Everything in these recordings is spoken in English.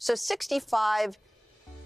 So 65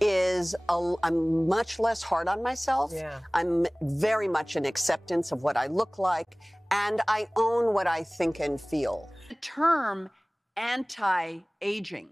is a, I'm much less hard on myself. Yeah. I'm very much in acceptance of what I look like, and I own what I think and feel. The term anti-aging.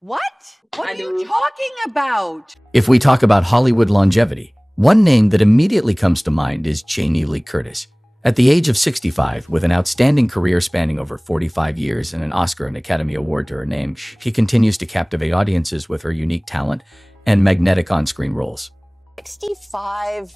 What? What I are you talking about? If we talk about Hollywood longevity, one name that immediately comes to mind is Jamie Lee Curtis. At the age of 65, with an outstanding career spanning over 45 years and an Oscar and Academy Award to her name, she continues to captivate audiences with her unique talent and magnetic on screen roles. 65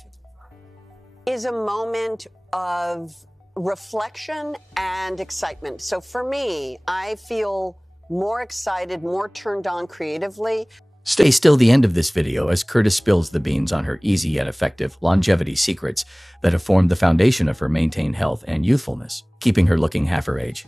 is a moment of reflection and excitement. So for me, I feel more excited, more turned on creatively. Stay still the end of this video as Curtis spills the beans on her easy yet effective longevity secrets that have formed the foundation of her maintained health and youthfulness, keeping her looking half her age.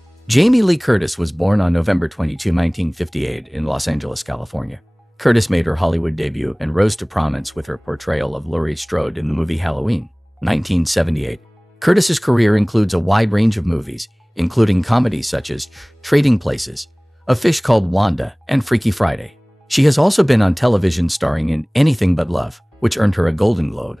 Jamie Lee Curtis was born on November 22, 1958 in Los Angeles, California. Curtis made her Hollywood debut and rose to prominence with her portrayal of Laurie Strode in the movie Halloween, 1978. Curtis's career includes a wide range of movies, including comedies such as Trading Places, A Fish Called Wanda, and Freaky Friday. She has also been on television starring in Anything But Love, which earned her a Golden Globe,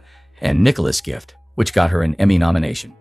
and Nicholas Gift, which got her an Emmy nomination.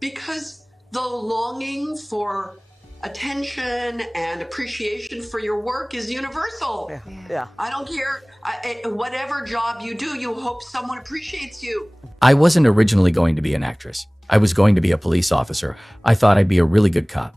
because the longing for attention and appreciation for your work is universal. Yeah. Yeah. I don't care I, I- whatever job you do, you hope someone appreciates you. I wasn't originally going to be an actress. I was going to be a police officer. I thought I'd be a really good cop.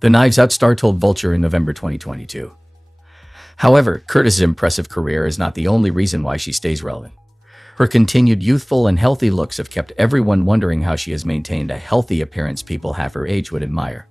The Knives Out star told Vulture in November 2022. However, Curtis's impressive career is not the only reason why she stays relevant. Her continued youthful and healthy looks have kept everyone wondering how she has maintained a healthy appearance people half her age would admire.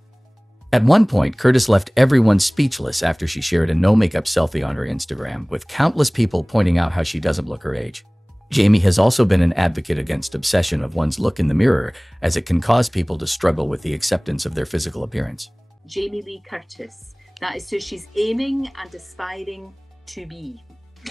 At one point, Curtis left everyone speechless after she shared a no makeup selfie on her Instagram, with countless people pointing out how she doesn't look her age. Jamie has also been an advocate against obsession of one's look in the mirror, as it can cause people to struggle with the acceptance of their physical appearance. Jamie Lee Curtis. That is who she's aiming and aspiring to be.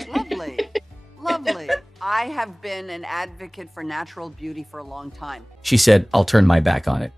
Lovely. Lovely. I have been an advocate for natural beauty for a long time. She said, I'll turn my back on it.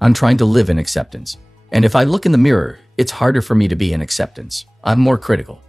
I'm trying to live in acceptance. And if I look in the mirror, it's harder for me to be in acceptance. I'm more critical.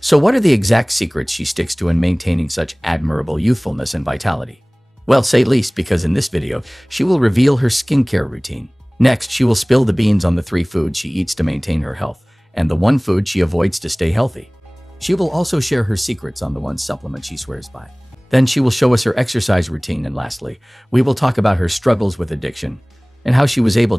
So, what are the exact secrets she sticks to in maintaining such admirable youthfulness and vitality? Well, say least, because in this video, she will reveal her skincare routine. Next, she will spill the beans on the three foods she eats to maintain her health, and the one food she avoids to stay healthy. She will also share her secrets on the one supplement she swears by. Then she will show us her exercise routine, and lastly, we will talk about her struggles with addiction and how she was able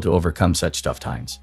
to overcome such tough times.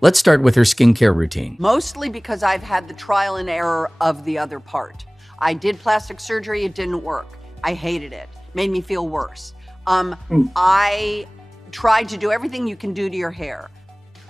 Let's start with her skincare routine. Mostly because I've had the trial and error of the other part. I did plastic surgery, it didn't work. I hated it. Made me feel worse. Um, I tried to do everything you can do to your hair.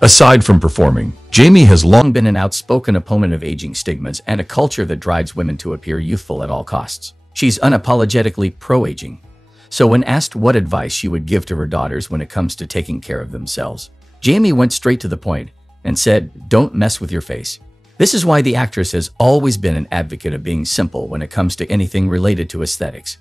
Aside from performing, Jamie has long been an outspoken opponent of aging stigmas and a culture that drives women to appear youthful at all costs. She's unapologetically pro aging. So, when asked what advice she would give to her daughters when it comes to taking care of themselves, Jamie went straight to the point and said, Don't mess with your face. This is why the actress has always been an advocate of being simple when it comes to anything related to aesthetics.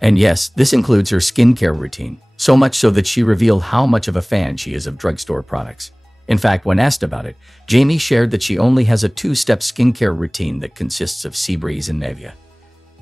And yes, this includes her skincare routine, so much so that she revealed how much of a fan she is of drugstore products. In fact, when asked about it, Jamie shared that she only has a two step skincare routine that consists of Seabreeze and Nivea.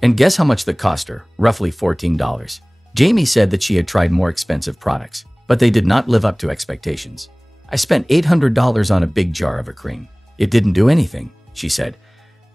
And guess how much that cost her? Roughly $14. Jamie said that she had tried more expensive products, but they did not live up to expectations. I spent $800 on a big jar of a cream. It didn't do anything, she said.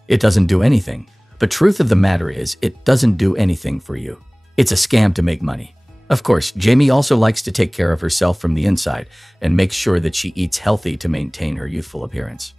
It doesn't do anything. The truth of the matter is, it doesn't do anything for you. It's a scam to make money. Of course, Jamie also likes to take care of herself from the inside and makes sure that she eats healthy to maintain her youthful appearance.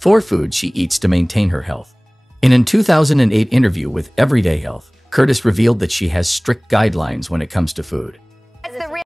Four foods she eats to maintain her health. In a 2008 interview with Everyday Health, Curtis revealed that she has strict guidelines when it comes to food. What's the real,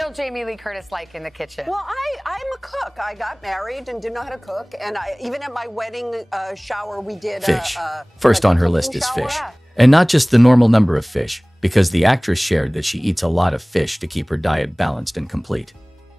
real Jamie Lee Curtis like in the kitchen? Well, I, I'm a cook. I got married and didn't know how to cook. And I, even at my wedding uh, shower, we did Fish. A, a, First like a on her list is shower. fish. And not just the normal number of fish, because the actress shared that she eats a lot of fish to keep her diet balanced and complete.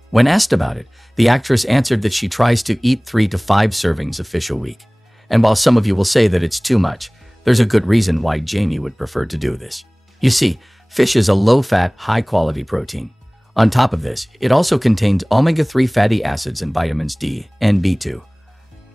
When asked about it, the actress answered that she tries to eat three to five servings of fish a week. And while some of you will say that it's too much, there's a good reason why Jamie would prefer to do this. You see, fish is a low fat, high quality protein. On top of this, it also contains omega 3 fatty acids and vitamins D and B2.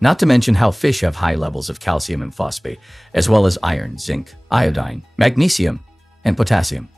Not to mention how fish have high levels of calcium and phosphate, as well as iron, zinc, iodine, magnesium, and potassium.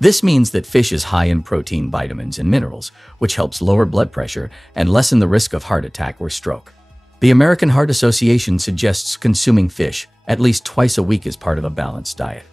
This means that fish is high in protein, vitamins, and minerals, which helps lower blood pressure and lessen the risk of heart attack or stroke. The American Heart Association suggests consuming fish at least twice a week as part of a balanced diet.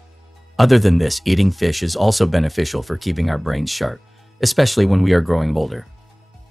Other than this, eating fish is also beneficial for keeping our brains sharp, especially when we are growing older.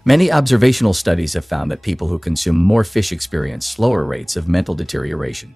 Many observational studies have found that people who consume more fish experience slower rates of mental deterioration.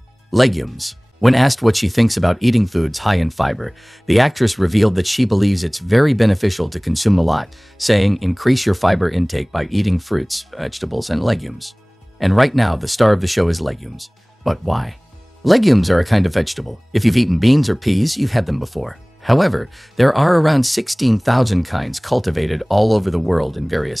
Legumes. When asked what she thinks about eating foods high in fiber, the actress revealed that she believes it's very beneficial to consume a lot, saying increase your fiber intake by eating fruits, vegetables, and legumes. And right now, the star of the show is legumes. But why? Legumes are a kind of vegetable. If you've eaten beans or peas, you've had them before. However, there are around 16,000 kinds cultivated all over the world in various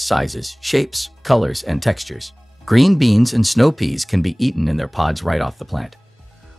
sizes, shapes, colors, and textures. Green beans and snow peas can be eaten in their pods right off the plant.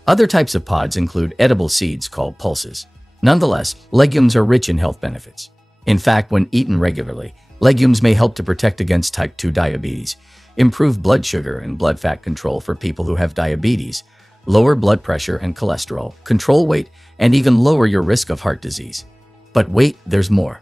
Other types of pods include edible seeds called pulses. Nonetheless, legumes are rich in health benefits. In fact, when eaten regularly, legumes may help to protect against type 2 diabetes, improve blood sugar and blood fat control for people who have diabetes, lower blood pressure and cholesterol, control weight, and even lower your risk of heart disease. But wait, there's more.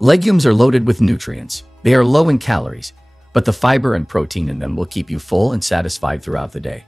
Legumes are loaded with nutrients. They are low in calories, but the fiber and protein in them will keep you full and satisfied throughout the day.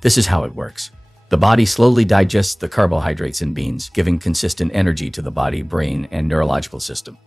This is how it works. The body slowly digests the carbohydrates in beans, giving consistent energy to the body, brain, and neurological system.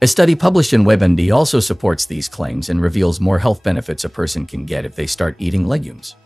A study published in WebMD also supports these claims and reveals more health benefits a person can get if they start eating legumes.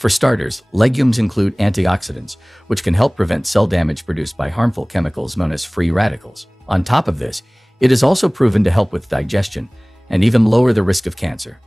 For starters, legumes include antioxidants, which can help prevent cell damage produced by harmful chemicals known as free radicals. On top of this, it is also proven to help with digestion and even lower the risk of cancer.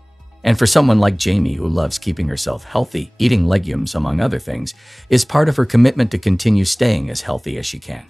And for someone like Jamie who loves keeping herself healthy, eating legumes, among other things, is part of her commitment to continue staying as healthy as she can.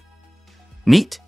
Meat?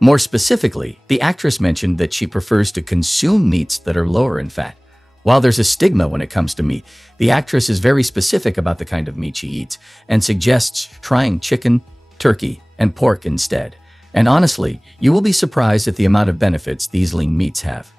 More specifically, the actress mentioned that she prefers to consume meats that are lower in fat, while there's a stigma when it comes to meat, the actress is very specific about the kind of meat she eats and suggests trying chicken, turkey, and pork instead. And honestly, you will be surprised at the amount of benefits these lean meats have.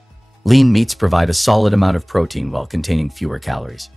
Lean meats provide a solid amount of protein while containing fewer calories.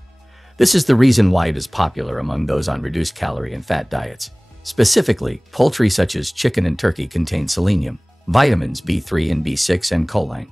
This is the reason why it is popular among those on reduced calorie and fat diets. Specifically, poultry such as chicken and turkey contain selenium, vitamins B3 and B6, and choline.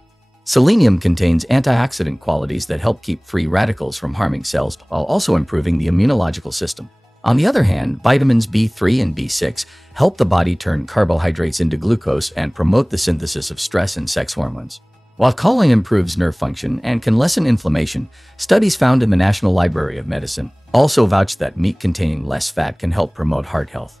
Selenium contains antioxidant qualities that help keep free radicals from harming cells while also improving the immunological system. On the other hand, vitamins B3 and B6 help the body turn carbohydrates into glucose and promote the synthesis of stress and sex hormones. While choline improves nerve function and can lessen inflammation, studies found in the National Library of Medicine also vouch that meat containing less fat can help promote heart health.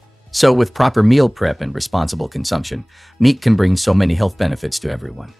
So with proper meal prep and responsible consumption, meat can bring so many health benefits to everyone.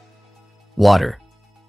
Water.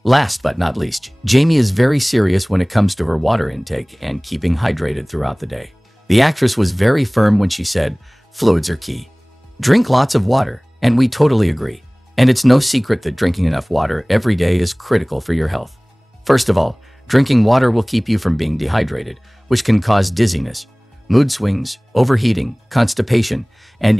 Last but not least, Jamie is very serious when it comes to her water intake and keeping hydrated throughout the day. The actress was very firm when she said, fluids are key. Drink lots of water, and we totally agree. And it's no secret that drinking enough water every day is critical for your health. First of all, drinking water will keep you from being dehydrated, which can cause dizziness, mood swings, overheating, constipation, and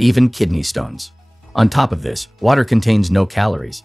even kidney stones. On top of this, water contains no calories,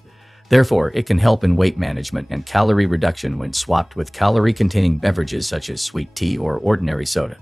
Therefore, it can help in weight management and calorie reduction when swapped with calorie-containing beverages such as sweet tea or ordinary soda.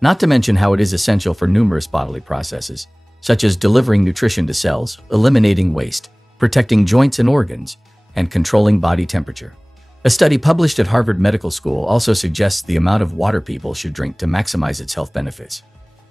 Not to mention how it is essential for numerous bodily processes, such as delivering nutrition to cells, eliminating waste, protecting joints and organs, and controlling body temperature. A study published at Harvard Medical School also suggests the amount of water people should drink to maximize its health benefits.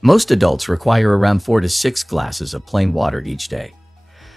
Most adults require around 4 to 6 glasses of plain water each day,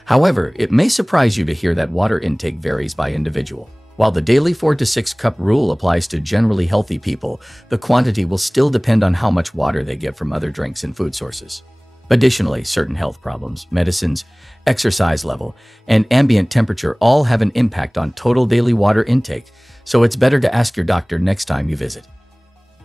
However, it may surprise you to hear that water intake varies by individual. While the daily 4 to 6 cup rule applies to generally healthy people, the quantity will still depend on how much water they get from other drinks and food sources. Additionally, certain health problems, medicines, exercise level, and ambient temperature all have an impact on total daily water intake, so it's better to ask your doctor next time you visit.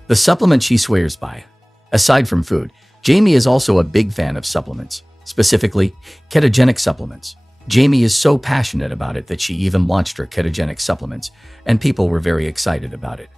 The supplement she swears by. Aside from food, Jamie is also a big fan of supplements specifically ketogenic supplements. Jamie is so passionate about it that she even launched her ketogenic supplements, and people were very excited about it.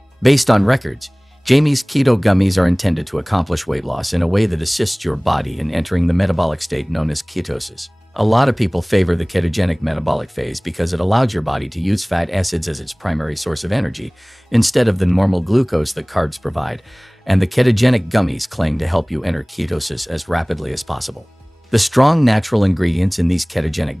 Based on records, Jamie's keto gummies are intended to accomplish weight loss in a way that assists your body in entering the metabolic state known as ketosis. A lot of people favor the ketogenic metabolic phase because it allows your body to use fat acids as its primary source of energy instead of the normal glucose that carbs provide, and the ketogenic gummies claim to help you enter ketosis as rapidly as possible. The strong natural ingredients in these ketogenic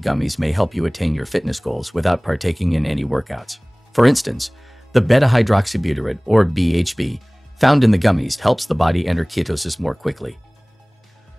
gummies may help you attain your fitness goals without partaking in any workouts. For instance, the beta hydroxybutyrate, or BHB, found in the gummies helps the body enter ketosis more quickly.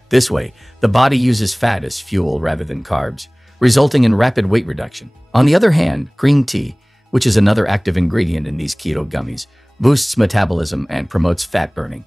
This way, the body uses fat as fuel rather than carbs, resulting in rapid weight reduction. On the other hand, green tea, which is another active ingredient in these keto gummies, boosts metabolism and promotes fat burning.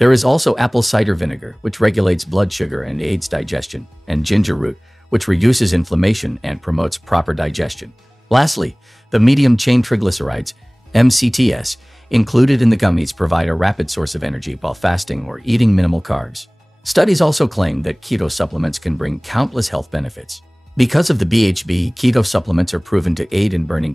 There is also apple cider vinegar, which regulates blood sugar and aids digestion, and ginger root, which reduces inflammation and promotes proper digestion. Lastly, the medium chain triglycerides, MCTs, included in the gummies provide a rapid source of energy while fasting or eating minimal carbs. Studies also claim that keto supplements can bring countless health benefits. Because of the BHB, keto supplements are proven to aid in burning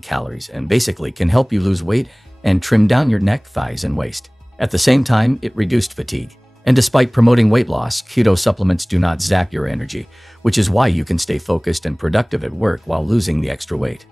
calories and basically can help you lose weight and trim down your neck, thighs, and waist. At the same time, it reduced fatigue. And despite promoting weight loss, keto supplements do not zap your energy, which is why you can stay focused and productive at work while losing the extra weight.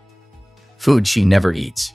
Food she never eats.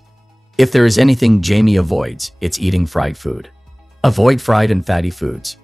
If there is anything Jamie avoids, it's eating fried food. Avoid fried and fatty foods.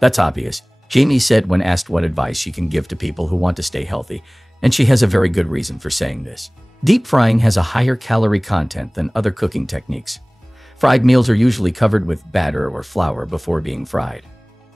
That's obvious. Jamie said when asked what advice she can give to people who want to stay healthy, and she has a very good reason for saying this. Deep frying has a higher calorie content than other cooking techniques. Fried meals are usually covered with batter or flour before being fried.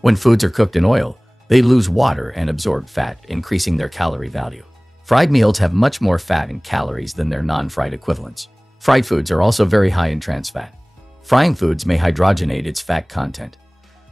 When foods are cooked in oil, they lose water and absorb fat, increasing their calorie value. Fried meals have much more fat and calories than their non-fried equivalents. Fried foods are also very high in trans fat. Frying foods may hydrogenate its fat content.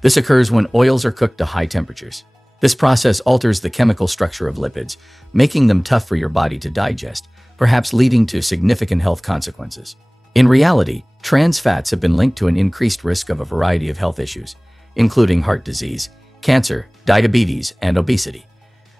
This occurs when oils are cooked to high temperatures. This process alters the chemical structure of lipids, making them tough for your body to digest, perhaps leading to significant health consequences. In reality, trans fats have been linked to an increased risk of a variety of health issues, including heart disease, cancer, diabetes, and obesity.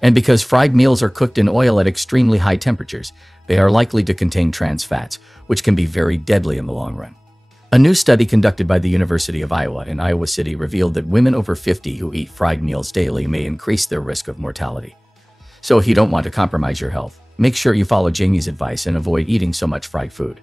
And because fried meals are cooked in oil at extremely high temperatures, they are likely to contain trans fats, which can be very deadly in the long run. A new study conducted by the University of Iowa in Iowa City revealed that women over 50 who eat fried meals daily may increase their risk of mortality. So if you don't want to compromise your health, make sure you follow Jamie's advice and avoid eating so much fried food.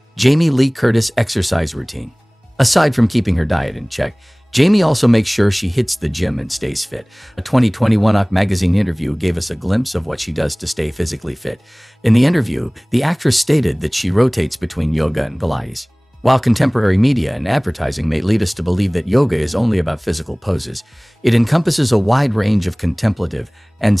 Jamie Lee Curtis exercise routine. Aside from keeping her diet in check, Jamie also makes sure she hits the gym and stays fit. A 2021 OC magazine interview gave us a glimpse of what she does to stay physically fit. In the interview, the actress stated that she rotates between yoga and Pilates. While contemporary media and advertising may lead us to believe that yoga is only about physical poses, it encompasses a wide range of contemplative and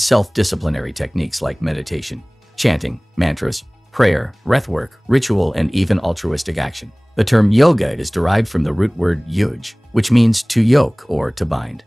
self-disciplinary techniques like meditation, chanting, mantras, prayer, breathwork, ritual, and even altruistic action. The term yoga is derived from the root word yuj, which means to yoke or to bind.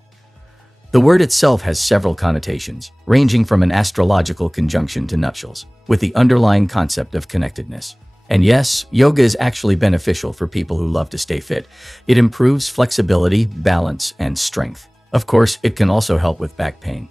The word itself has several connotations, ranging from an astrological conjunction to nuptials, with the underlying concept of connectedness. And yes, yoga is actually beneficial for people who love to stay fit. It improves flexibility, balance, and strength. Of course, it can also help with back pain.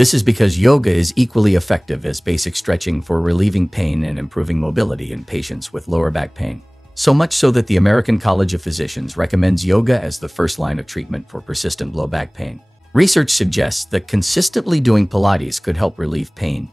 This is because yoga is equally effective as basic stretching for relieving pain and improving mobility in patients with lower back pain. So much so that the American College of Physicians recommends yoga as the first line of treatment for persistent low back pain. Research suggests that consistently doing Pilates could help relieve pain,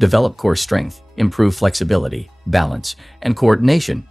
develop core strength, improve flexibility, balance, and coordination,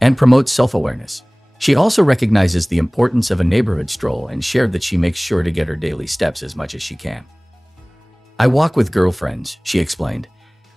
and promote self-awareness. She also recognizes the importance of a neighborhood stroll and shared that she makes sure to get her daily steps as much as she can. I walk with girlfriends, she explained.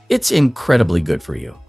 It's incredibly good for you.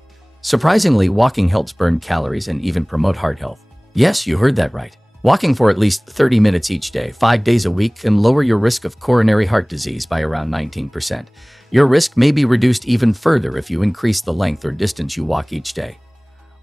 Surprisingly, walking helps burn calories and even promote heart health. Yes, you heard that right. Walking for at least 30 minutes each day, five days a week, can lower your risk of coronary heart disease by around 19%. Your risk may be reduced even further if you increase the length or distance you walk each day.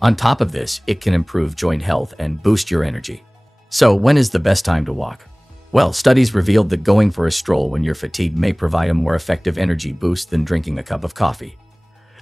On top of this, it can improve joint health and boost your energy. So, when is the best time to walk? Well, studies revealed that going for a stroll when you're fatigued may provide a more effective energy boost than drinking a cup of coffee.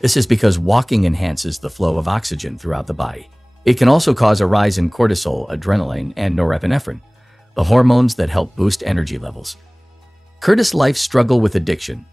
This is because walking enhances the flow of oxygen throughout the body. It can also cause a rise in cortisol, adrenaline, and norepinephrine, the hormones that help boost energy levels. Curtis Life struggle with addiction.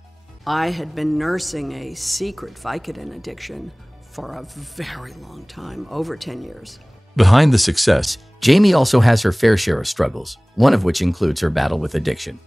I had been nursing a secret Vicodin addiction for a very long time, over 10 years. Behind the success, Jamie also has her fair share of struggles, one of which includes her battle with addiction.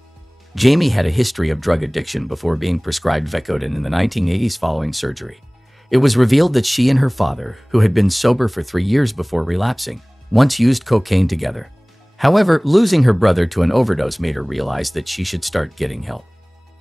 Jamie had a history of drug addiction before being prescribed Vicodin in the 1980s following surgery. It was revealed that she and her father, who had been sober for three years before relapsing, once used cocaine together. However, losing her brother to an overdose made her realize that she should start getting help.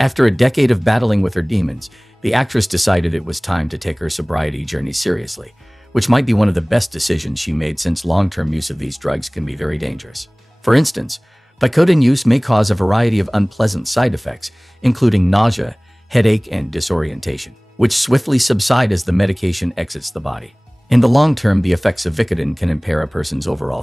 After a decade of battling with her demons, the actress decided it was time to take her sobriety journey seriously, which might be one of the best decisions she made since long-term use of these drugs can be very dangerous. For instance, Vicodin use may cause a variety of unpleasant side effects, including nausea, headache, and disorientation, which swiftly subside as the medication exits the body. In the long term, the effects of Vicodin can impair a person's overall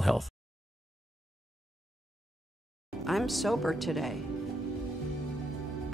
health. I'm sober today.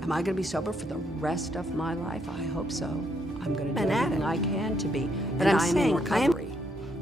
Am I going to be sober for the rest of my life? I hope so. I'm going to do An everything addict. I can to be. But and I'm I'm saying, in I am- recovery.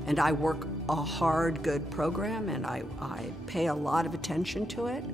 And I work a hard, good program, and I, I pay a lot of attention to it.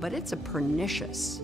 But it's a pernicious,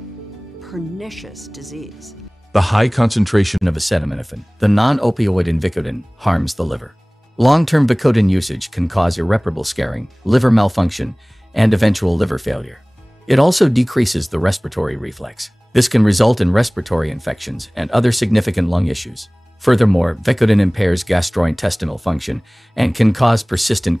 pernicious disease. The high concentration of acetaminophen, the non-opioid in Vicodin, harms the liver. Long-term Vicodin usage can cause irreparable scarring, liver malfunction, and eventual liver failure. It also decreases the respiratory reflex. This can result in respiratory infections and other significant lung issues. Furthermore, Vicodin impairs gastrointestinal function and can cause persistent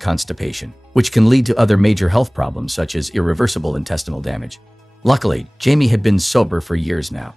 constipation, which can lead to other major health problems such as irreversible intestinal damage. Luckily, Jamie had been sober for years now,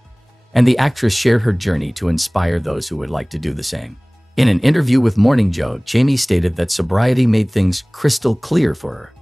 and the actress shared her journey to inspire those who would like to do the same. In an interview with Morning Joe, Jamie stated that sobriety made things crystal clear for her.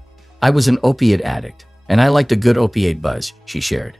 I was an opiate addict, and I liked a good opiate buzz, she shared.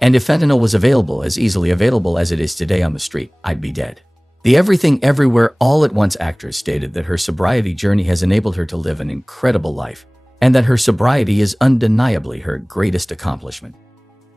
And if fentanyl was available, as easily available as it is today on the street, I'd be dead. The Everything Everywhere All at Once actress stated that her sobriety journey has enabled her to live an incredible life, and that her sobriety is undeniably her greatest accomplishment.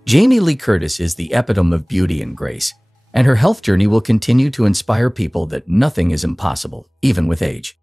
Jamie Lee Curtis is the epitome of beauty and grace, and her health journey will continue to inspire people that nothing is impossible, even with age.